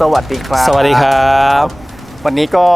สวัสดีครับสวัสดีครับ วันนี้ก็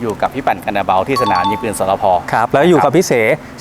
อยู่กับพี่ปั่นกันนาเบาที่สนามยิงปืนสรพครับ แล้วอยู่กับพี่เส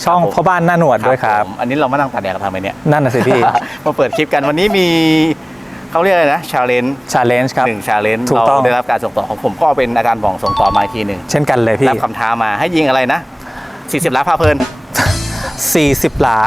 ช่องครับผมพ่อบ้านหน้าหนวดด้วยครับผมอันนี้เรามานั่งตากแดดกันทำไมเนี่ย นั่นน่ะสิพี่ มาเปิดคลิปกันวันนี้มีเขาเรียกอะไรนะชาเลนจ์ชาเลนจ์ครับ หนึ่งชาเลนจ์ถูกเราต้อง ได้รับการส่งต่อของผมก็เป็นอาจารย์บองส่งต่อมาอีกทีหนึ่งเช่นกันเลยพี่ รับคำท้ามาให้ยิงอะไรนะ 40ล้าพาเพลิน 40 หลา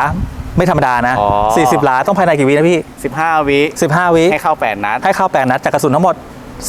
ไม่ธรรมดานะ อ๋อ 40 หลาต้องภายในกี่วินะพี่ 15 วิ15 วิให้เข้า 8 นัดให้เข้า8นัดจากกระสุนทั้งหมด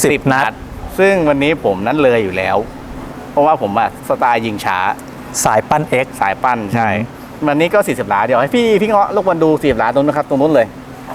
10 นัด ซึ่งวันนี้ผมนั้นเลยอยู่แล้ว เพราะว่าผมอะสไตล์ยิงช้า สายปั้น X สายปั้นใช่อืมวันนี้ก็ 40หลาเดี๋ยวให้พี่พี่เงาะรบกวนดู 40หลาตรงนู้นนะครับตรงนู้นเลย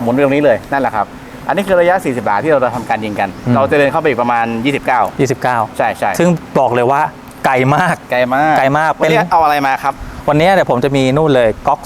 หมุนไปตรงนี้เลยนั่นแหละครับ อันนี้คือระยะ 40หลาที่เราจะทำการยิงกันเราจะเดินเข้าไปอีกประมาณ 29 29 ใช่ใช่ซึ่งบอกเลยว่าไกลมาก ไกลมากไกลมากวันนี้เป็นเอาอะไรมาครับ วันนี้เดี๋ยวผมจะมีนู่นเลยก๊อก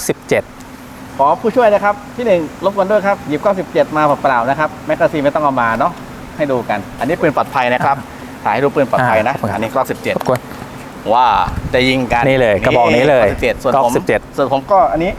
ขอผู้ช่วยนะครับ ที่หนึ่งรบกวนด้วยครับหยิบกล้อง17 มาเปล่าๆนะครับแมกกาซีนไม่ต้องเอามาเนาะ ให้ดูกัน อันนี้ปืนปลอดภัยนะครับ ถ่ายให้ดูปืนปลอดภัยนะอ่าอันนี้กล้อง17รบกวน17 ว่าจะยิงกันนี่เลยกระบอกนี้เลยกอง17ส่วนกล้ผองม17ส่วนผมก็อันนี้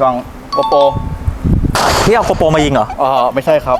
กล่องโกโปรพี่เอาโกโปรมายิงเหรออ๋อไม่ใช่ครับ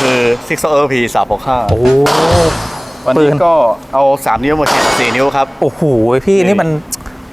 คือ6 o p 365โอ้โหวันปืนี้นก็เอา3นิ้วมาแทน4นิ้วครับ โอ้โหพี่นี่มัน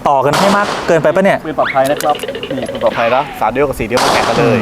ต่อกันให้มากเกินไปปะเนี่ยปืนปลอดภัยนะครับนี่ปืนปลอดภัยแล้ว3นิ้วกับ4นิ้วมาแข่งกันเลย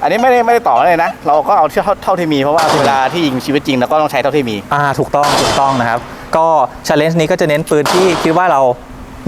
อืมอันนี้ไม่ได้ไม่ได้ต่อเลยนะ เราก็เอาเท่าเท่าที่มีเพราะว่าเวลาที่ยิงชีวิตจริงเราก็ต้องใช้เท่าที่มี อ่าถูกต้องถูกต้องนะครับ ก็ช l เลนจ์นี้ก็จะเน้นปืนที่คิดว่าเรา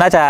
น่าจะ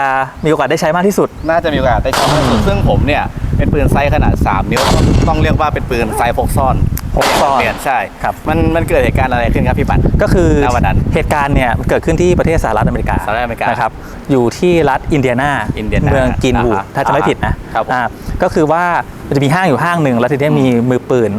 มีโอกาสได้ใช้มากที่สุด น่าจะมีโอกาสได้ใช้มากที่สุดซึ่งผมเนี่ย เป็นปืนไซส์ขนาด 3 นิ้วต้องเรียกว่าเป็นปืนไซส์พกซ่อนพกซ่อนเปลี่ยนใช่ครับมันมันเกิดเหตุการณ์อะไรขึ้นครับพี่ปันก็คือณวันนั้นเหตุการณ์เนี่ยมันเกิดขึ้นที่ประเทศสหรัฐอเมริกาสหรัฐอเมริกานนะครับอยู่ที่รัฐอินเดียนาอินเดียนาเมืองกินวูดอ่าฮะถ้าจะไม่ผิดนะครับผมอ่าก็คือว่ามันจะมีห้างอยู่ห้างหนึ่งแล้วทีนี้มีมือปืน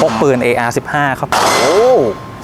พกปืน AR-15 เข้าไปโอ้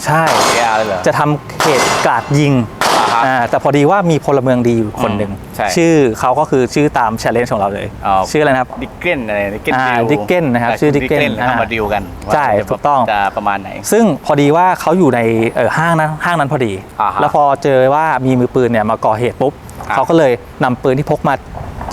ใช่เออาร์เลยเหรอจะทำเหตุกราดยิง อ่าฮะอ่าแต่พอดีว่ามีพลเมืองดีอยู่คนหนึ่งอืมใช่ชื่อเขาก็คือชื่อตาม challenge ของเราเลย อ๋อ ชื่ออะไรนะครับ ดิกเกนอะไรดิกเกนอ่าดิว Dicken นะครับชื่อ Dicken แล้วอ่ามาดิวกันว่าใช่จะถูกต้อง จะประมาณไหน ซึ่งพอดีว่าเขาอยู่ในเอ่อห้างนั้นห้างนั้นพอดี อ่าฮะแล้วพอเจอว่ามีมือปืนเนี่ยมาก่อเหตุปุ๊บครับเขาก็เลยนำปืนที่พกมา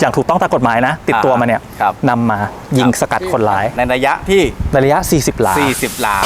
อย่างถูกต้องตามกฎหมายนะ ติดตัวมาเนี่ยครับ นำมายิงสกัดคนร้ายในระยะที่ ในระยะ 40 หลา 40 หลา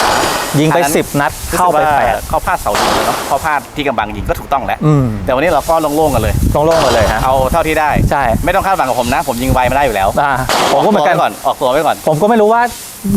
ยิงไป อันนั้น 10 นัดเข้าไปรู้สึกว่แปด เข้าพลาดเสายิงเนาะเข้าพลาดที่กำบังยิงก็ถูกต้องแล้ว อืม แต่วันนี้เราก็โล่งๆกันเลย ต้องโล่งมาเลยฮะ เอาเท่าที่ได้ ใช่ ไม่ต้องคาดหวังกับผมนะ ผมยิงไวมาได้อยู่แล้วอ่าผมก็เหมือนกันกตัวไว้ก่อน ออกตัวไว้ก่อน ผมก็ไม่รู้ว่า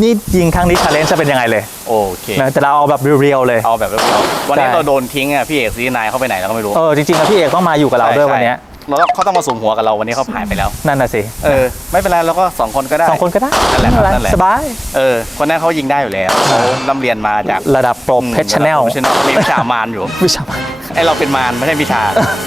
นี่ยิงครั้งนี้ challenge จะเป็นยังไงเลยโอเค นะแต่เราเอาแบบเรียวๆเลย เอาแบบเรียวๆวันนี้ใช่ เราโดนทิ้งอะพี่เอกซีนายเข้าไปไหนเราก็ไม่รู้ เออจริงๆแล้วพี่เอกต้องมาอยู่กับเราด้วยวันเนี้ย เราต้องเขาต้องมาสูมหัวกับเราวันนี้เขาหายไปแล้ว นั่นน่ะสิ เออ ไม่เป็นไรเราก็สองคนก็ได้สองคนก็ได้นั่นแหละไม่เป็นไรนั่นแหละสบาย เออ คนนั้นเขายิงได้อยู่แล้วเขาร่ำเรียนมาจากระดับโปรเฟชชั่นแนลชแนลมีวิชามารอยู่ วิชามันไอเราเป็นมารไม่ใช่วิชา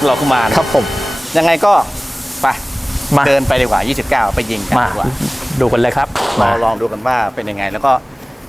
เราคือมารครับผม ยังไงก็ไปมาเดินไปดีกว่า 29 ไปยิงกันมาดีกว่า ดูกันเลยครับลมาองลองดูกันว่าเป็นยังไงแล้วก็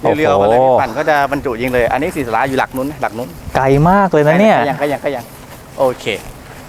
โอ้โหเรียวๆกันเลยพี่ปั่นก็จะบรรจุยิงเลย อันนี้สีสลาอยู่หลักนู้นหลักนู้น ไกลมากเลยนะเนี่ย ก็ยังก็ยังก็ยัง โอเค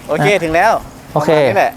โอเคถึงแล้ว โอเคประมาณนี้แหละ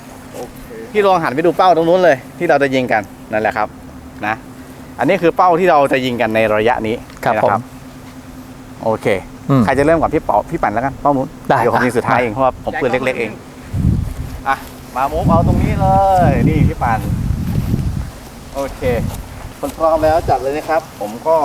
พี่ลองหันไปดูเป้าตรงนู้นเลย ที่เราจะยิงกันนั่นแหละครับนะ อันนี้คือเป้าที่เราจะยิงกันในระยะนี้ครับนะผมโอเคอืมใครจะเริ่มก่อนพี่เป๋าพี่ปั่นแล้วกันเป้านู้นได้เดี๋ยวผมอะยิงสุดท้ายเองเพราะว่าผมปืนเล็ก ๆ เองอะมามุกเอาตรงนี้เลยนี่พี่ปั่นโอเคคนพร้อมแล้วจัดเลยนะครับ ผมก็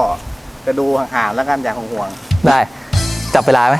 จะดูห่างๆแล้วกันอย่างห่วงได้ จับเวลาไหม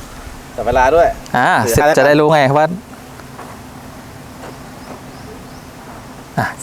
ๆแต่เวลาด้วย อ่าหรือให้แล้วกันจะได้รู้ไงว่า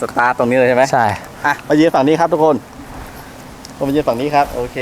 สตาร์ทตรงนี้เลยใช่ไหมใช่ อะมายืนฝั่งนี้ครับทุกคนผมมายืนฝั่งนี้ครับ โอเค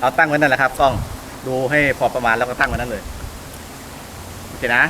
เอาตั้งไว้นั่นแหละครับกล้องดูให้พอประมาณแล้วก็ตั้งไว้นั่นเลยโอเคนะ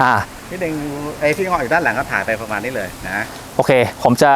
อ่า พี่หนึ่งไอ้ที่งออยู่ด้านหลังก็ถ่ายไปประมาณนี้เลยนะ โอเค ผมจะ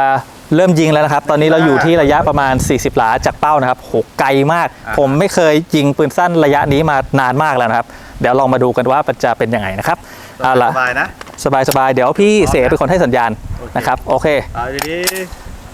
เริ่มยิงแล้วนะครับ ตอนนี้เราอยู่ที่ระยะประมาณ 40 หลาจากเป้านะครับโหไกลมาก อ่า ผมไม่เคยยิงปืนสั้นระยะนี้มานานมากแล้วนะครับ เดี๋ยวลองมาดูกันว่ามันจะเป็นยังไงนะครับเอาละสบายๆนะ สบายสบายๆเดี๋ยวพี่พร้อมเสนะเป็นคนให้สัญญาณโอเคนะครับ โอเค เอาดี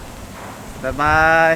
ๆสบาย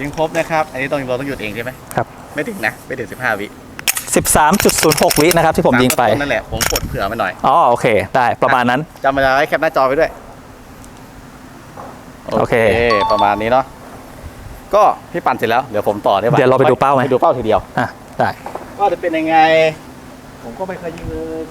ยิง ครบนะครับ อันนี้ต้องเราต้องหยุดเองใช่ไหมครับ ไม่ถึงนะ ไม่ถึง 15 วิ13.06 วินะครับที่ผมยิงไป ตาต้นนั่นแหละ ผมกดเผื่อมาหน่อยอ๋อโอเค ได้ประมาณนั้น จำเวลาไว้แคปหน้าจอไปด้วย โอเค ประมาณนี้เนาะ ก็พี่ปั่นเสร็จแล้ว เดี๋ยวผมต่อได้ปะเดี๋ยวเราไปดูเป้าไหมไปดูเป้าทีเดียว อะ ได้ ก็จะเป็นยังไง ผมก็ไม่เคยยิงเลย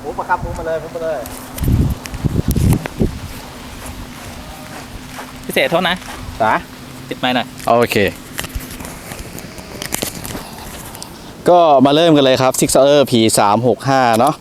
โอ้ประคับมุ้มาเลยมุ้มาเลย พิเศษโทษนะนะ ติดไม้หน่อยโอเค ก็มาเริ่มกันเลยครับ Six Hour P 3 6 5เนาะ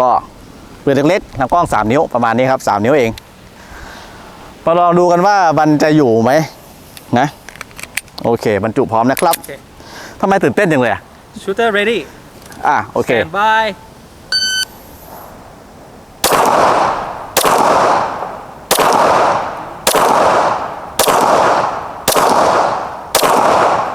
ก็ปืนเล็กๆลำกล้อง 3 นิ้วประมาณนี้ครับ 3 นิ้วเอง มาลองดูกันว่ามันจะอยู่ไหมนะ โอเค บรรจุพร้อมนะครับทำไมตื่นเต้นจังเลยอะ shooter ready อะโอเค stand by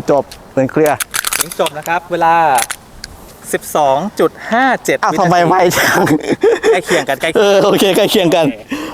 ยิงจบเป็นเคลียร์ถึงจบนะครับ เวลา 12.57อ้าววิทำไมนาทีไวจังใกล้เคียงกันใกล้เอเคียงอโอเคใกล้เคียงกัน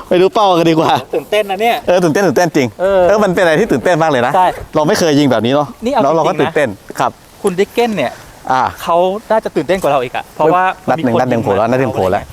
ไปดูเป้ากันดีกว่า ตื่นเต้นนะเนี่ย เออตื่นเต้นตื่นเต้นจริงเออมันเป็นอะไรที่ตื่นเต้นมากเลยนะใช่เราไม่เคยยิงแบบนี้เนาะนี่เอาแล้วเราก็จริงๆนะ ตื่นเต้นครับ คุณดิกเก้นเนี่ยอ่า เขาน่าจะตื่นเต้นกว่าเราอีกอะเพราะว่านัดหนึ่งมีคนัดหนึ่งโผล่แล้วยินัดหนึ่งโผล่แล้ว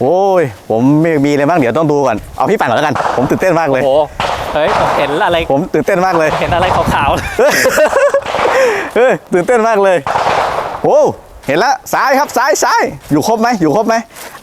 โอ้ยผมไม่มีอะไรบ้างเดี๋ยวต้องดูก่อนเอาพี่ปั่นก่อนแล้วกัน ผมตื่นเต้นมากเลย โอ้โห เฮ้ยผมเห็นอะไรผมตื่นเต้นมากเลย เห็นอะไรขาวเฮ้ยตื่นเต้นมากเลยโอ้เห็นแล้วซ้ายครับซ้ายซ้ายอยู่ครบไหมอยู่ครบไหม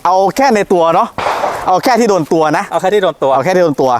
เอาแค่ในตัวเนาะเอาแค่ที่โดนตัวนะๆเอาแค่ที่โดนตัวเอาแค่ที่โดนตัว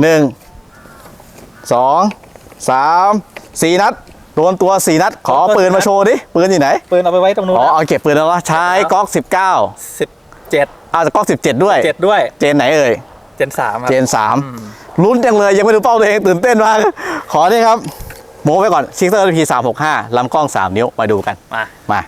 หนึ่งสองสามสี่นัดโดนตัวสี่นัด ขอปืนมาโชว์ดิปืนอยู่ไหนปืนเอาไปไว้ตรงนู้นอ๋อเอาเก็บปืนแล้ววะใช้ก๊อกสิบเก้าสิบเจ็ดเอาจากก๊อกสิบเจ็ดด้วยเจ็ดด้วย เจนไหนเอ่ย เจนสามอะเจนสามลุ้นจังเลยยังไม่ดูเป้าตัวเองตื่นเต้นมาก ขอนี่ครับโม้ไว้ก่อนซิกเตอร์พีสามหกห้าลำกล้องสามนิ้วมาดูกัน มา มา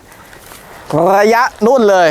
ระยะนู่นเลย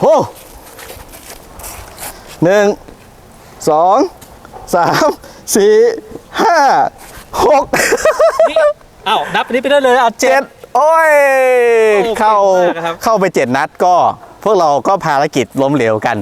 โอ้หนึ่งสองสามสี่ห้าหกนี่อ้าวนับอันนี้ไปได้เลยอะเจ็เจ็ดดโอ้ยโอ้เข้าเก่งมากนะครับเข้าไปเจ็ดนัดก็ พวกเราก็ภารกิจล้มเหลวกัน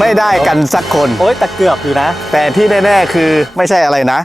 ไม่ได้กันสักคน โอ้ยแต่เกือบอยู่นะ แต่ที่แน่ๆคือไม่ใช่อะไรนะ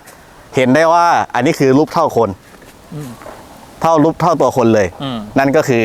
เห็นได้ว่าอันนี้คือรูปเท่าคน เท่ารูปเท่าตัวคนเลย อืม นั่นก็คือ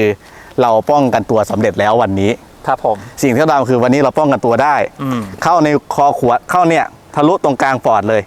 เราป้องกันตัวสำเร็จแล้ววันนี้ ครับผม สิ่งที่เราทำคือวันนี้เราป้องกันตัวได้ อืม เข้าในคอขวดเข้าเนี่ยทะลุตรงกลางปอดเลย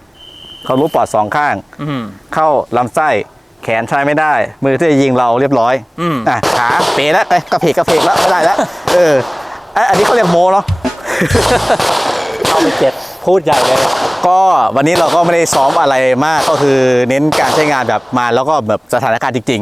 ทะลุปอดสองข้าง อืม เข้าลำไส้ แขนใช้ไม่ได้ มือที่จะยิงเราเรียบร้อยอืม อะขาเป๋แล้วไปกระเพกกระเพกแล้วไม่ได้แล้วเออไอยอันนี้เขาเรียกโมเนาะเข้าไปเจ็ดพูดใหญ่เลย ก็วันนี้เราก็ไม่ได้ซ้อมอะไรมากก็คือเน้นการใช้งานแบบมาแล้วก็แบบสถานการณ์จริง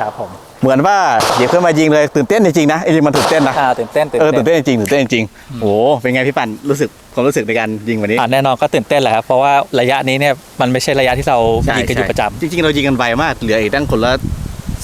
ครับผมๆเหมือนว่าหยิบขึ้นมายิงเลยตื่นเต้นจริงๆนะจริงๆมันตื่นเต้นนะอ่าตื่นเต้นตื่นเออเต้ตื่นนเต้นจริงๆตื่นเต้นจริงๆโอ้โหเป็นไงพี่ปันรู้สึกความรู้สึกในการยิงวันนี้อ่าแน่นอนก็ตื่นเต้นแหละครับเพราะว่าระยะนี้เนี่ยมันไม่ใช่ระยะที่เรายิงกันอยู่ประจำจริงๆเรายิงกันไวมากเหลืออีกตั้งคนละ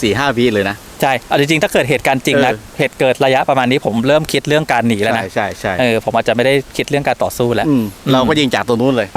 สี่ห้าวิเลยนะ ใช่เอาจริงๆ ถ้าเกิดเหตุการณ์จริงนะ เออ เหตุเกิดระยะประมาณนี้ผมเริ่มคิดเรื่องการหนีแล้วใช่นะ ใช่ใช่เออ ผมอาจจะไม่ได้คิดเรื่องการต่อสู้แล้วมเราก็ยิงจากตรงนู้นเลย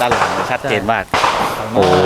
ด้านหลังเลยชัดเจนมาก โอ้โห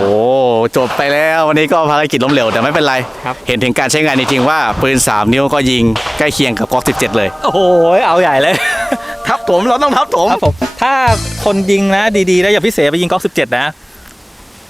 จบไปแล้ววันนี้ก็ภารกิจล้มเหลวแต่ไม่เป็นไร ครับ เห็นถึงการใช้งานจริงๆว่าปืน 3 นิ้วก็ยิงใกล้เคียงกับกอก17 เลย โอ้โห เอาใหญ่เลย ทับถมเราต้องทับถม ครับผม ถ้าคนยิงนะดีๆ แล้วอย่าพิเศษไปยิงก๊อก17นะ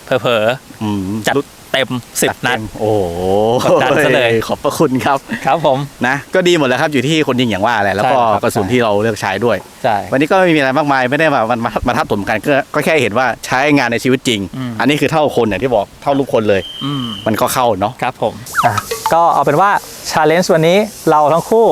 เผลออืมๆ จัด เต็ม10นัด โอ้โหกดดันซะเลย ขอบพระคุณครับ ครับผมนะก็ดีหมดแล้วครับอยู่ที่คนยิงอย่างว่าแหละแล้วก็ใช่ครับ กระสุนที่เราเลือกใช้ด้วย ใช่ วันนี้ก็ไม่มีอะไรมากมายไม่ได้มามามามาทับถมกันก็ก็แค่เห็นว่าใช้งานในชีวิตจริง อืม อันนี้คือเท่าคนอย่างที่บอกเท่าลูกคนเลย อืม มันก็เข้าเนาะครับผมอะก็เอาเป็นว่าชาเลนจ์วันนี้เราทั้งคู่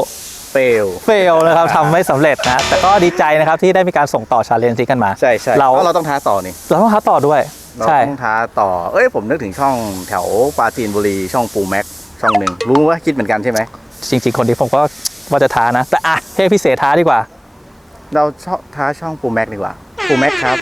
เฟลเฟลนะครับทำไม่สำเร็จนะ แต่ก็ดีใจนะครับที่ได้มีการส่งต่อชาเลนจ์นี้กันมา ใช่ใช่เรา เราเราต้องท้าต่อนี่ เราต้องท้าต่อด้วย เราใช่ ต้องท้าต่อ เอ้ยผมนึกถึงช่องแถวปราจีนบุรีช่องปูแม็กช่องหนึ่งรู้ว่าคิดเหมือนกันใช่ไหม จริงๆคนนี้ผมก็ว่าจะท้านะ แต่อะให้พี่เสท้าดีกว่า เราชอบท้าช่องปูแม็กดีกว่าปูแม็กครับ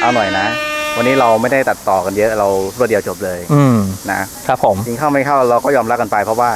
เอาหน่อยนะ วันนี้เราไม่ได้ตัดต่อกันเยอะเรารวดเดียวจบเลยอืมนะ ครับผม ยิงเข้าไม่เข้าเราก็ยอมรับกันไปเพราะว่า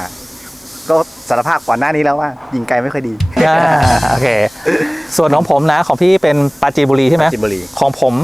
ก็สารภาพก่อนหน้านี้แล้วว่า ยิงไกลไม่ค่อยดี อ่าโอเค ส่วนของผมนะของพี่เป็นปราจีนบุรีใช่ไหมปราจีนบุรี ของผม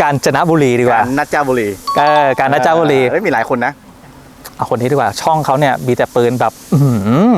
กาญจนบุรีดีกว่านัดเจ้าบุรีเออการนาจาบุรีเอ้ยมีหลายคนนะเอาคนนี้ดีกว่าช่องเขาเนี่ยมีแต่ปืนแบบอื้อหือ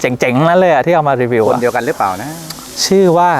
เจ๋งๆนั่นเลยอะที่เอามารีวิวคนอะเดียวกันหรือเปล่านะ ชื่อว่า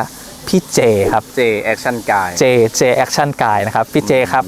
พี่เจครับ J Action Guy J J Action Guy นะครับพี่เจครับ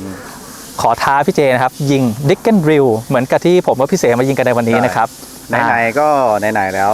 ขอท้าพี่เจนะครับ ยิงดิกเกนริลเหมือนกับที่ผมกับพี่เสมายิงกันในวันนี้นะครับไหนๆก็ไหนๆแล้ว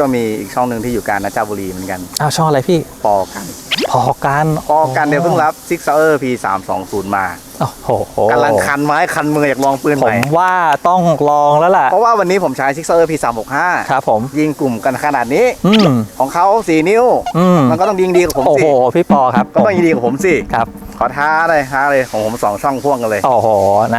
ก็มีอีกช่องหนึ่งที่อยู่การนาจาบุรีเหมือนกันอ้าวช่องอะไรพี่ปอกันพอกันปอกันเดี๋ยวเพิ่งรับ Six Hour P 3 2 0มาโอ้โหกำลังคันไม้คันมืออยากลองปืนผใหม่มว่าต้องลองแล้วล่ะ เพราะว่าวันนี้ผมใช้ Six Hour P 3 6 5ครับผมยิงกลุ่มกันขนาดนี้อืมของเขา4นิ้วอืมมันก็ต้องยิงดีกับผมโอ้สิโหพี่ปอครับก็ต้องยิงดีกับผมสิครับขอท้าเลยท้าเลยของผมสองช่องพ่วงกันเลยโอ้โหน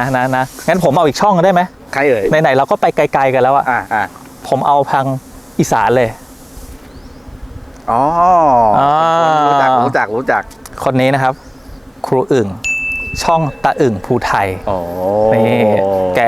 ะนะนะงั้นผมเอาอีกช่องได้ไหมใครเอ่ยไหนๆเราก็ไปไกลๆกันแล้วอะอะอะผมเอาพัง อีสานเลย อ๋ออ่ารู้จักรู้จักรู้จักคนนี้นะครับ ครูอึ่ง ช่องตาอึ่งภูไทยโอ้นี่แก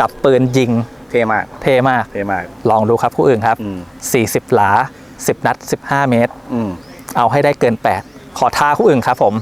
กับปืนยิงเท่มากเท่มาก เท่มาก ลองดูครับครูอึ่งครับ อืม 40 หลา 10 นัด 15 เมตร อืมเอาให้ได้เกิน 8 ขอท้าครูอึ่งครับผม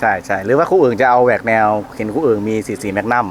ใช่ใช่หรือว่าคู่อื่นจะเอาแหวกแนวเห็นคู่อื่นมีสีสีแมกนัม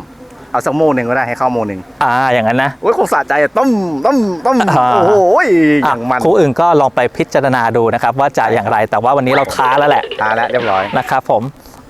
เอาสักโม่หนึ่งก็ได้ให้เข้าโม่หนึ่งอ่าอย่างนั้นนะโอ้ยคงสะใจอะต้มต้มต้มอ่า โอ้โหออะย่างมันครูอึ่งก็ลองไปพิจารณาดูนะครับว่าจะอย่างไรแต่ว่าวันนี้เราท้าแล้วแหละตายแล้วเรียบร้อย นะครับผม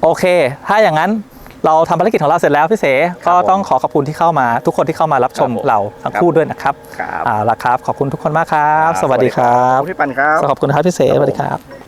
โอเค ถ้าอย่างนั้นเราทำภารกิจของเราเสร็จแล้วพี่เสครัก็บผมต้องขอขอบคุณที่เข้ามา ทุกคนที่เข้ามารับชมครับผมเราทั้งครับคู่ด้วยนะครับครับอ่าละครับขอบคุณทุกคนมากครับ สวัสดีครับขอบคุณพี่ปันครับ ขอบคุณครับพี่เสสวัสดีครับ